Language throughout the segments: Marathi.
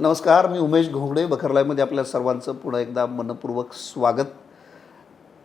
नमस्कार मी उमेश घोंगडे बखरलायमध्ये आपल्या सर्वांचं पुन्हा एकदा मनपूर्वक स्वागत.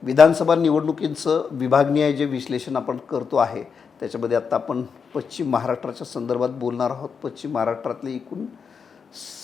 विधानसभा निवडणुकींचं विभागनीय जे विश्लेषण आपण करतो आहे त्याच्यामध्ये आत्ता आपण पश्चिम महाराष्ट्राच्या संदर्भात बोलणार आहोत. पश्चिम महाराष्ट्रातले एकूण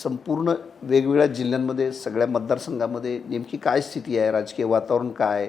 संपूर्ण वेगवेगळ्या जिल्ह्यांमध्ये सगळ्या मतदारसंघामध्ये नेमकी काय स्थिती आहे राजकीय वातावरण काय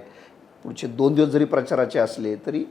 पुढचे दोन दिवस जरी प्रचाराचे असले तरी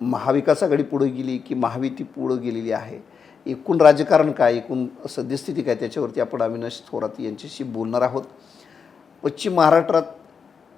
महाविकास आघाडी पुढे गेली की महाविती पुढं गेलेली आहे? एकूण राजकारण काय एकूण सद्यस्थिती काय त्याच्यावरती आपण अविनाश थोरात यांच्याशी बोलणार आहोत. पश्चिम महाराष्ट्रात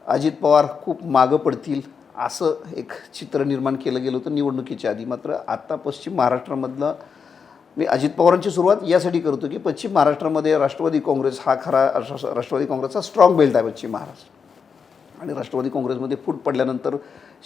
अजित पवार खूप मागं पडतील असं एक चित्र निर्माण केलं गेलं होतं निवडणुकीच्या आधी. मात्र आता पश्चिम महाराष्ट्रामधलं मी अजित पवारांची सुरुवात यासाठी करतो की पश्चिम महाराष्ट्रामध्ये राष्ट्रवादी काँग्रेस हा खरा राष्ट्रवादी काँग्रेसचा स्ट्रॉंग बेल्ट आहे पश्चिम महाराष्ट्र. आणि राष्ट्रवादी काँग्रेसमध्ये फूट पडल्यानंतर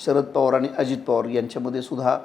शरद पवार आणि अजित पवार यांच्यामध्ये सुद्धा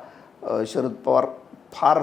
शरद पवार फार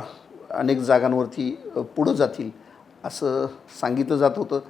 अनेक जागांवरती पुढं जातील असं सांगितलं जात होतं.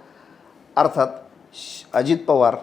अर्थात श- अजित पवार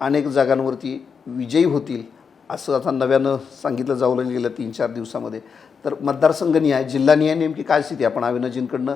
अनेक जागांवरती विजयी होतील असं आता नव्यानं सांगितलं जाऊ गेलं तीन चार दिवसामध्ये. तर मतदारसंघनिहाय जिल्हानिहाय नेमकी काय स्थिती आहे? आपण अविनाजींकडनं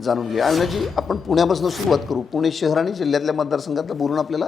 जाणून घेऊया. अविनाजी आपण पुण्यापासून सुरुवात करू. पुणे शहर आणि जिल्ह्यातल्या मतदारसंघातलं बोलून आपल्याला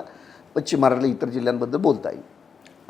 पश्चिम महाराष्ट्रातल्या इतर जिल्ह्यांबद्दल बोलता येईल.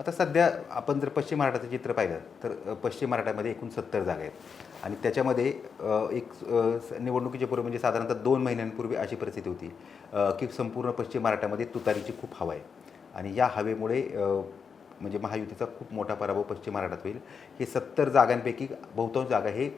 आता सध्या आपण जर पश्चिम महाराष्ट्राचं चित्र पाहिलं तर पश्चिम महाराष्ट्रामध्ये एकूण सत्तर जागा आहेत. आणि त्याच्यामध्ये एक स- निवडणुकीच्या पूर्वी म्हणजे साधारणतः दोन महिन्यांपूर्वी अशी परिस्थिती होती की संपूर्ण पश्चिम महाराष्ट्रामध्ये तुतारीची खूप हवा आहे. आणि या हवेमुळे म्हणजे महायुतीचा खूप मोठा पराभव पश्चिम महाराष्ट्रात होईल. हे सत्तर जागांपैकी बहुतांश जागा हे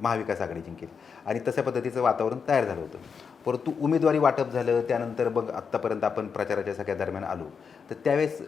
महाविकास आघाडी जिंकेल. आणि तशा पद्धतीचं वातावरण तयार झालं होतं. परंतु उमेदवारी वाटप झालं त्यानंतर मग आत्तापर्यंत आपण प्रचाराच्या सगळ्या दरम्यान आलो. तर त्यावेळेस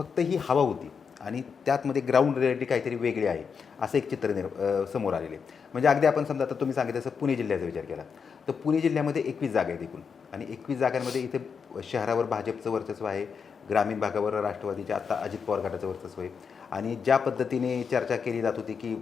फक्त ही हवा होती आणि त्यातमध्ये ग्राउंड रियालिटी काहीतरी वेगळी आहे असं एक चित्र निर समोर आलेले म्हणजे अगदी आपण समजा आता तुम्ही सांगितलं तसं पुणे जिल्ह्याचा विचार केला तर पुणे जिल्ह्यामध्ये एकवीस जागा आहेत एकूण. आणि एकवीस जागांमध्ये इथे शहरावर भाजपचं वर्चस्व आहे ग्रामीण भागावर राष्ट्रवादीच्या आता अजित पवार गटाचं वर्चस्व आहे. आणि ज्या पद्धतीने चर्चा केली जात होती की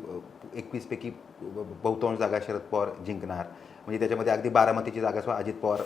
एकवीसपैकी बहुतांश जागा शरद पवार जिंकणार म्हणजे त्याच्यामध्ये अगदी बारामतीची जागा अजित पवार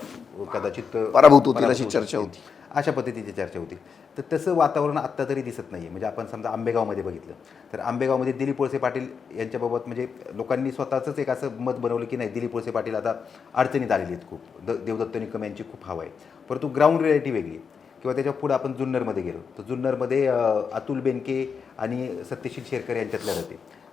कदाचित पराभूत होतील अशी चर्चा. होती. अशा पद्धतीची चर्चा होती. तर तसं वातावरण आत्ता तरी दिसत नाही आहे म्हणजे आपण समजा आंबेगावमध्ये बघितलं. तर आंबेगावमध्ये दिलीप वळसे पाटील यांच्याबाबत म्हणजे लोकांनी स्वतःचंच एक असं मत बनवलं की नाही दिलीप वळसे पाटील आता अडचणीत आलेली आहेत खूप. द देवदत्त निकम यांची खूप हवा आहे. परंतु ग्राउंड रियालिटी वेगळी आहे. किंवा त्याच्या पुढे आपण जुन्नरमध्ये गेलो. तर जुन्नरमध्ये अतुल बेनके आणि सत्यशील शेरकर यांच्यात लढत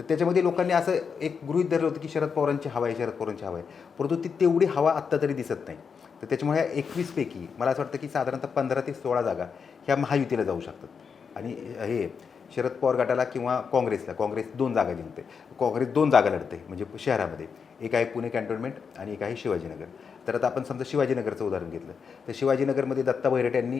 तर त्याच्यामध्ये लोकांनी असं एक गृहीत धरलं होतं की शरद पवारांची हवा आहे शरद पवारांची हवा आहे. परंतु ती तेवढी हवा आत्ता तरी दिसत नाही. तर त्याच्यामुळे ह्या एकवीसपैकी मला असं वाटतं की साधारणतः पंधरा ते सोळा जागा ह्या महायुतीला जाऊ शकतात. आणि हे शरद पवार गटाला किंवा काँग्रेसला काँग्रेस दोन जागा जिंकते. काँग्रेस दोन जागा लढते म्हणजे शहरामध्ये. एक आहे पुणे कॅन्टोन्मेंट आणि एक आहे शिवाजीनगर. तर आता आपण समजा शिवाजीनगरचं उदाहरण घेतलं. तर शिवाजीनगरमध्ये दत्ता बैरट यांनी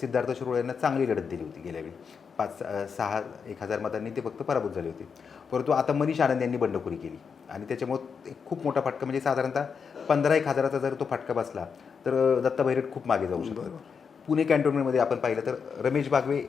सिद्धार्थ शिरोळे यांना चांगली लढत दिली होती गेल्या वेळी. पाच सहा एक हजार मतांनी ते फक्त पराभूत झाले होते. परंतु आता मनीष आनंद यांनी बंडखोरी केली. आणि त्याच्यामुळे एक खूप मोठा फटका म्हणजे साधारणतः पंधरा एक हजाराचा जर तो फटका बसला तर दत्ता बैरट खूप मागे जाऊ शकतो पुणे कॅन्टोन्मेंटमध्ये आपण पाहिलं तर रमेश बागवे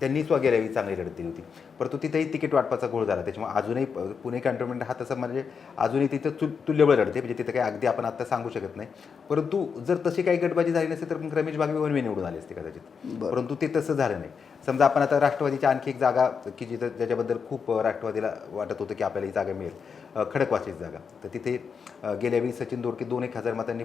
त्यांनी स्व गेल्या वेळी चांगली लढत दिली होती. परंतु तिथेही तिकीट वाटपाचा घोळ झाला. त्याच्यामुळे अजूनही पुणे कॅन्टोन्मेंट हा तसं म्हणजे अजूनही तिथं तु तुल्यबळ लढते. म्हणजे तिथं काही अगदी आपण आता सांगू शकत नाही. परंतु जर तशी काही गटबाजी झाली नसती तर मग रमेश बागवे वनवे निवडून आले असते कदाचित. परंतु ते तसं झालं नाही. समजा आपण आता राष्ट्रवादीची आणखी एक जागा की जिथं ज्याच्याबद्दल खूप राष्ट्रवादीला वाटत होतं की आपल्याला ही जागा मिळेल खडकवासची जागा. तर तिथे अ, गेल्या वेळी सचिन दोडके दोन एक हजार मतांनी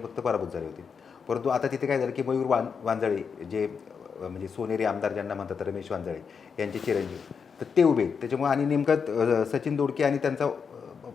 फक्त पराभूत झाले होते. परंतु आता तिथे काय झालं की मयूर वान वांजळे जे म्हणजे सोनेरी आमदार ज्यांना म्हणतात रमेश वांजळे यांचे चिरंजीव. तर ते उभे त्याच्यामुळे आणि नेमकं सचिन दोडके आणि त्यांचा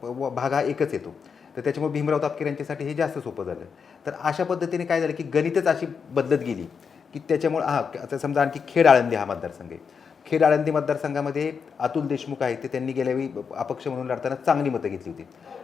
व- भाग हा एकच येतो. तर त्याच्यामुळे भीमराव तापकीर यांच्यासाठी हे जास्त सोपं झालं. तर अशा पद्धतीने काय झालं की गणितच अशी बदलत गेली की त्याच्यामुळे हा आता समजा आणखी खेड आळंदी हा मतदारसंघ आहे. खेड आळंदी मतदारसंघामध्ये अतुल देशमुख आहेत ते त्यांनी गेल्या वेळी अपक्ष म्हणून लढताना चांगली मतं घेतली होती.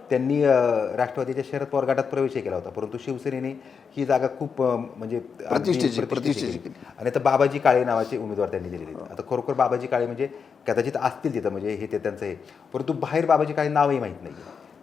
त्यांनी राष्ट्रवादीच्या शरद पवार गटात प्रवेशही केला होता परंतु शिवसेनेने ही जागा खूप म्हणजे. आणि आता बाबाजी काळे नावाचे उमेदवार त्यांनी दिलेले आहेत. आता खरोखर बाबाजी काळे म्हणजे कदाचित असतील तिथं म्हणजे हे ते त्यांचं हे. परंतु बाहेर बाबाजी काळे नावही माहीत नाही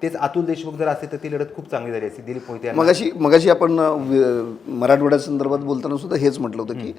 तेच अतुल देशमुख जर असते तर ती लढत खूप चांगली झाली असती. दिलीप मोहिते मगाशी मगाशी आपण मराठवाड्या संदर्भात बोलताना सुद्धा हेच म्हटलं होतं की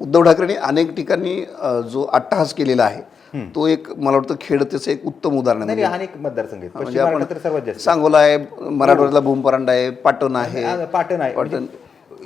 उद्धव ठाकरेंनी अनेक ठिकाणी जो अट्टहास केलेला आहे तो एक मला वाटतं खेड त्याचं एक उत्तम उदाहरण आहे. म्हणजे आपण सांगोला आहे मराठवाड्यातला भूमपरांडा आहे पाटण आहे. पाटण आहे. म्हणजे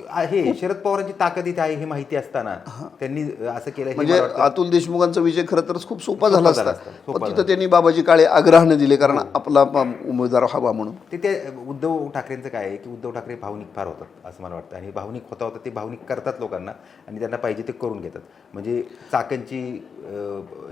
आहे शरद पवारांची ताकद इथे आहे हे माहिती असताना. त्यांनी असं केलं हे म्हणजे अतुल देशमुखांचा विजय खरं तर खूप सोपा झाला असता. पण तिथं. त्यांनी बाबाजी काळे आग्रहाने दिले कारण आपला उमेदवार हवा म्हणून. ते ते उद्धव ठाकरेंचं काय आहे की उद्धव ठाकरे भावनिक फार होतात असं मला वाटतं. आणि भावनिक होता होता ते भावनिक करतात लोकांना आणि त्यांना पाहिजे ते करून घेतात. म्हणजे चाकणची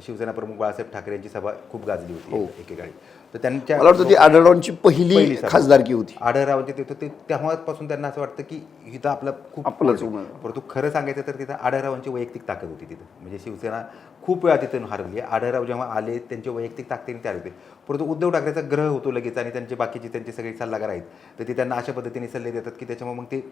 शिवसेना प्रमुख बाळासाहेब ठाकरे यांची सभा खूप गाजली होती एकेकाळी. तर त्यांच्या मला वाटतं ती आढळरावांची पहिली पहिली. खासदारकी होती. आढळरावांचे ते ते तेव्हापासून त्यांना असं वाटतं की इथं आपला खूप आपलाच. परंतु खरं सांगायचं तर तिथं आढळरावांची वैयक्तिक ताकद होती तिथं. म्हणजे शिवसेना खूप वेळा तिथून हरवली. आढळराव जेव्हा आले त्यांच्या वैयक्तिक ताकदीने ते होते. परंतु उद्धव ठाकरेचा ग्रह होतो लगेच आणि त्यांचे बाकीचे त्यांचे सगळे सल्लागार आहेत. तर ते त्यांना अशा पद्धतीने सल्ले देतात की त्याच्यामुळे मग ते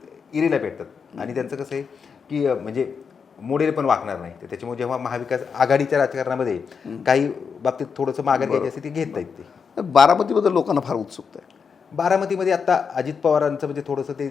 इरेला भेटतात आणि त्यांचं कसं आहे की अं, म्हणजे मोडेल पण वाकणार नाही. तर त्याच्यामुळे जेव्हा महाविकास आघाडीच्या राजकारणामध्ये काही बाबतीत थोडंसं माघार घ्यायची असते ती घेत नाहीत ते. बारामतीबद्दल लोकांना फार उत्सुकता आहे. बारामतीमध्ये आत्ता अजित पवारांचं म्हणजे थोडंसं ते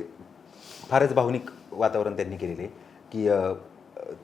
फारच भावनिक वातावरण त्यांनी केलेलं आहे की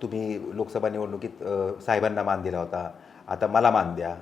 तुम्ही लोकसभा निवडणुकीत साहेबांना मान दिला होता आता मला मान द्या.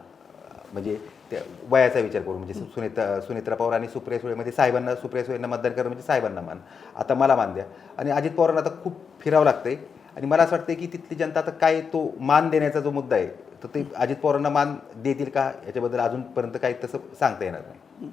म्हणजे त्या वयाचा विचार करून म्हणजे सुनेत्रा सुनेत्रा पवार आणि सुप्रिया सुळेमध्ये साहेबांना सुप्रिया सुळेंना मतदान करणं म्हणजे साहेबांना मान. आता मला मान द्या. आणि अजित पवारांना आता खूप फिरावं लागतंय. आणि मला असं वाटतं की तिथली जनता आता काय तो मान देण्याचा जो मुद्दा आहे तर ते अजित पवारांना मान देतील का? याच्याबद्दल अजूनपर्यंत काही तसं सांगता येणार नाही.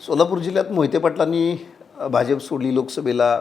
सोलापूर जिल्ह्यात मोहिते पाटलांनी भाजप सोडली लोकसभेला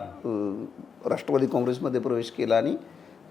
राष्ट्रवादी काँग्रेसमध्ये प्रवेश केला आणि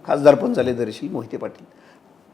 खासदार पण झाले दरशील मोहिते पाटील.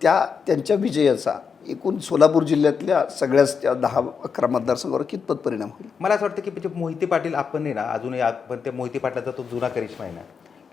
त्या त्यांच्या विजयाचा एकूण सोलापूर जिल्ह्यातल्या सगळ्याच त्या दहा अकरा मतदारसंघावर कितपत परिणाम होईल? मला असं वाटतं की म्हणजे मोहिते पाटील आपण नाही ना अजूनही आपण त्या मोहिते पाटलाचा तो जुना करिश्मा आहे ना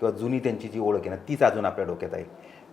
किंवा जुनी त्यांची जी ओळख आहे ना तीच अजून आपल्या डोक्यात आहे.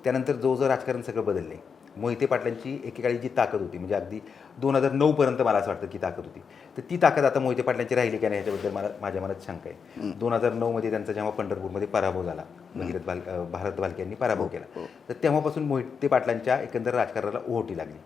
त्यानंतर जो जो राजकारण सगळं बदलले मोहिते पाटलांची एकेकाळी जी ताकद होती म्हणजे अगदी दोन हजार नऊपर्यंत मला असं वाटतं की ताकद होती. तर ती ताकद आता मोहिते पाटलांची राहिली का नाही ह्याच्याबद्दल मला माझ्या मनात शंका आहे. दोन हजार नऊमध्ये त्यांचा जेव्हा पंढरपूरमध्ये पराभव झाला भगीरथ भाल भारत भालके यांनी पराभव केला. तर तेव्हापासून मोहिते पाटलांच्या एकंदर राजकारणाला ओहोटी लागली.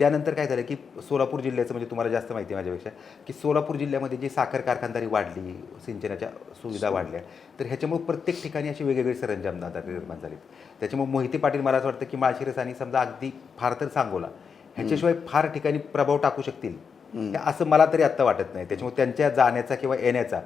त्यानंतर काय झालं की सोलापूर जिल्ह्याचं म्हणजे तुम्हाला जास्त माहिती आहे माझ्यापेक्षा की सोलापूर जिल्ह्यामध्ये जी साखर कारखानदारी वाढली सिंचनाच्या सुविधा वाढल्या तर ह्याच्यामुळे प्रत्येक ठिकाणी अशी वेगवेगळी सरंजाम आता निर्माण झालीत. त्याच्यामुळे मोहिते पाटील मला असं वाटतं की माळशिरस आणि समजा अगदी फार तर सांगोला ह्याच्याशिवाय फार ठिकाणी प्रभाव टाकू शकतील. असं मला तरी आत्ता वाटत नाही. त्याच्यामुळे त्यांच्या जाण्याचा किंवा येण्याचा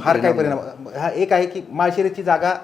फार काही परिणाम हा एक आहे की माळशिरसची जागा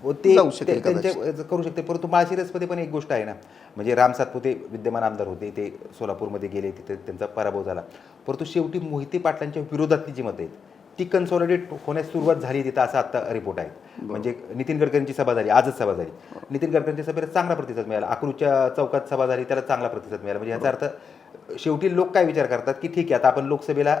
ते जाऊ शकेल ते- त्यांच्या करू शकते. परंतु माळशिरसमध्ये पण एक गोष्ट आहे ना. म्हणजे राम सातपुते विद्यमान आमदार होते ते सोलापूरमध्ये गेले तिथे त्यांचा पराभव झाला. परंतु शेवटी मोहिते पाटलांच्या विरोधातली जी मतं आहेत ती कन्सॉलिडेट होण्यास सुरुवात झाली तिथं असा आता रिपोर्ट आहे. म्हणजे नितीन गडकरींची सभा झाली आजच सभा झाली. नितीन गडकरींच्या सभेला चांगला प्रतिसाद मिळाला. अकलूच्या चौकात सभा झाली त्याला चांगला प्रतिसाद मिळाला. म्हणजे याचा अर्थ शेवटी लोक काय विचार करतात की ठीक आहे आता आपण लोकसभेला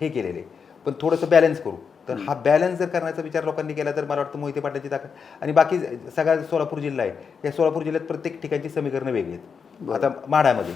हे केलेले पण थोडंसं बॅलन्स करू. तर हा बॅलन्स जर करण्याचा विचार लोकांनी केला तर मला वाटतं मोहिते पाटलांची ताकद. आणि बाकी सगळा सोलापूर जिल्हा आहे या सोलापूर जिल्ह्यात प्रत्येक ठिकाणची समीकरणं वेगळी आहेत. आता माढामध्ये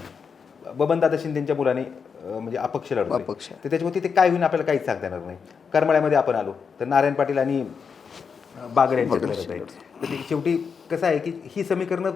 बबनदादा शिंदेच्या मुलाने म्हणजे अपक्ष लढतो अपक्ष. तर त्याच्यामुळे तिथे काय होईल आपल्याला काहीच सांगता येणार नाही. करमाळ्यामध्ये आपण आलो तर नारायण पाटील आणि बागर ती शेवटी कसं आहे की ही समीकरणं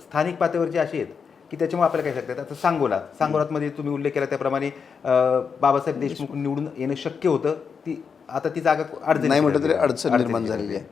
स्थानिक पातळीवरची अशी आहेत की त्याच्यामुळे आपल्याला काय सांगतात आता सांगोला सांगोलामध्ये तुम्ही उल्लेख केला त्याप्रमाणे बाबासाहेब देशमुख. निवडून येणं शक्य होतं. ती आता ती जागा अडचण नाही म्हटलं तरी अडचण निर्माण झालेली आहे.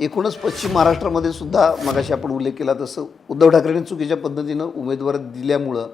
एकूणच पश्चिम महाराष्ट्रामध्ये सुद्धा मगाशी आपण उल्लेख केला तसं उद्धव ठाकरेंनी चुकीच्या पद्धतीनं उमेदवार दिल्यामुळं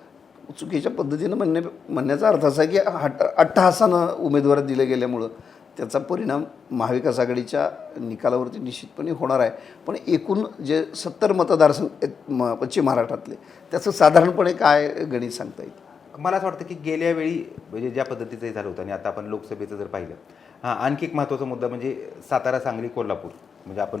चुकीच्या पद्धतीनं म्हणणे म्हणण्याचा अर्थ असा आहे की हट अट्टहासानं उमेदवार दिले गेल्यामुळं त्याचा परिणाम महाविकास आघाडीच्या निकालावरती निश्चितपणे होणार आहे. पण एकूण जे सत्तर मतदारसंघ आहेत म- पश्चिम महाराष्ट्रातले त्याचं साधारणपणे काय गणित सांगता येईल? मला असं वाटतं की गेल्या वेळी म्हणजे ज्या पद्धतीचं हे झालं होतं आणि आता आपण लोकसभेचं जर पाहिलं हां आणखी एक महत्त्वाचा मुद्दा म्हणजे सातारा सांगली कोल्हापूर. म्हणजे आपण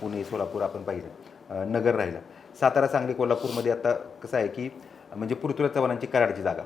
पुणे सोलापूर आपण पाहिलं. नगर राहिलं. सातारा सांगली कोल्हापूरमध्ये आता कसं आहे की म्हणजे पृथ्वीराज चव्हाणांची कराडची जागा.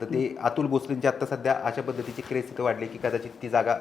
तर ते अतुल भोसलेंची आत्ता सध्या अशा पद्धतीची क्रेज तिथं वाढली की कदाचित ती जागा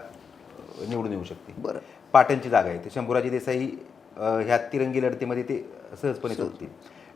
निवडून येऊ शकते. बरं. पाटणची जागा आहे. ते शंभूराजे देसाई ह्या तिरंगी लढतीमध्ये ते सहजपणे सोडतील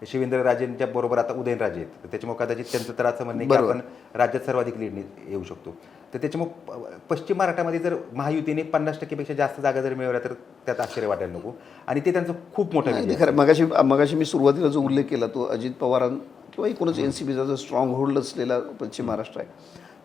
शिवेंद्र राजेंच्या बरोबर आता उदयनराजे आहेत. तर त्याच्यामुळे कदाचित त्यांचं तर असं म्हणणं आहे की बरोबर. आपण राज्यात सर्वाधिक लीड येऊ शकतो. तर त्याच्यामुळे प- पश्चिम महाराष्ट्रामध्ये जर महायुतीने पन्नास टक्केपेक्षा जास्त जागा जर मिळवल्या तर त्यात आश्चर्य वाटायला नको. आणि ते त्यांचं खूप मोठं नाही विजय नाही, खरं मगाशी मगाशी मी सुरुवातीला जो उल्लेख केला तो अजित पवारां किंवा एकूणच एन सी बीचा जो स्ट्रॉंग होल्ड असलेला पश्चिम महाराष्ट्र आहे.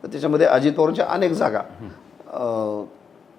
तर त्याच्यामध्ये अजित पवारांच्या अनेक जागा अं,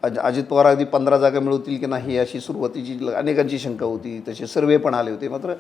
अज- अजित पवार अगदी पंधरा जागा मिळवतील की नाही अशी सुरुवातीची ल- अनेकांची शंका होती. तसे सर्वे पण आले होते. मात्र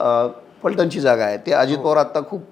अं, फलटणची जागा आहे. ते अजित पवार आत्ता खूप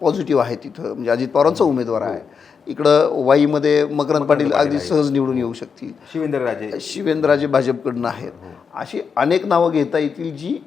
पॉझिटिव्ह आहे तिथं. म्हणजे अजित पवारांचा उमेदवार आहे. इकडं वाईमध्ये मकरंद पाटील अगदी सहज निवडून येऊ शकतील. शिवेंद्रराजे. शिवेंद्रराजे भाजपकडनं आहेत. अशी अनेक नावं घेता येतील जी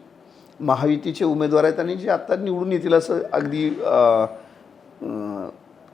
महायुतीचे उमेदवार आहेत आणि जे आता निवडून येतील असं अगदी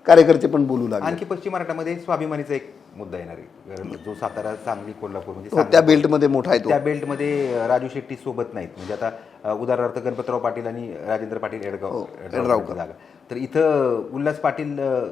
कार्यकर्ते पण बोलू लागले. आणखी पश्चिम महाराष्ट्रामध्ये स्वाभिमानीचा एक मुद्दा येणार आहे. कारण जो सातारा सांगली कोल्हापूर म्हणजे हो, सांगली- त्या बेल्टमध्ये मोठा आहे तो. त्या बेल्टमध्ये राजू शेट्टी सोबत नाहीत. म्हणजे आता अ, उदाहरणार्थ गणपतराव पाटील आणि राजेंद्र पाटील एडगाव हो. जागा. तर इथं उल्हास पाटील अ,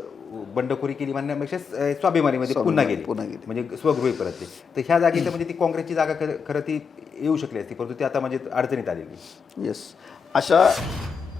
बंडखोरी केली म्हणण्यापेक्षा अ, स्वाभिमानीमध्ये पुन्हा स्वाभिमानी, गेली. पुन्हा गेली. म्हणजे स्वगृही परतली. तर ह्या जागेचं म्हणजे ती काँग्रेसची जागा खरं खरं ती येऊ शकली असती परंतु ती आता म्हणजे अडचणीत आलेली. येस अशा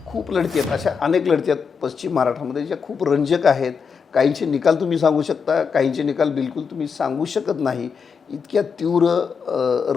खूप लढती आहेत. अशा अनेक लढती आहेत. पश्चिम महाराष्ट्रामध्ये ज्या खूप रंजक आहेत काहींचे निकाल तुम्ही सांगू शकता काहींचे निकाल बिलकुल तुम्ही सांगू शकत नाही. इतक्या तीव्र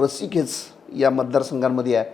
रसिकेच या मतदारसंघांमध्ये आहे.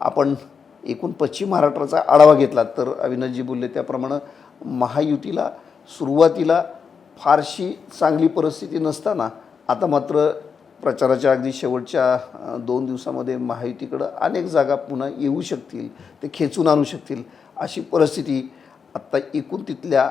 आपण एकूण पश्चिम महाराष्ट्राचा आढावा घेतला तर अविनाशजी बोलले त्याप्रमाणे महायुतीला सुरुवातीला फारशी चांगली परिस्थिती नसताना आता मात्र प्रचाराच्या अगदी शेवटच्या दोन दिवसामध्ये महायुतीकडं अनेक जागा पुन्हा येऊ शकतील ते खेचून आणू शकतील अशी परिस्थिती आत्ता एकूण तिथल्या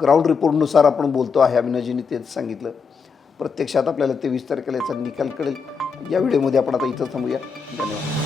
ग्राउंड रिपोर्टनुसार आपण बोलतो आहे अभिनयजीने तेच सांगितलं. प्रत्यक्षात आपल्याला तेवीस तारखेला याचा निकाल कळेल. या व्हिडिओमध्ये आपण आता इथं थांबूया. धन्यवाद.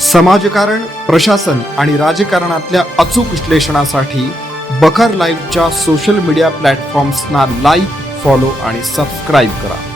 समाजकारण प्रशासन आणि राजकारणातल्या अचूक विश्लेषणासाठी बखर लाईव्हच्या सोशल मीडिया प्लॅटफॉर्म्सना लाईक फॉलो आणि सबस्क्राईब करा.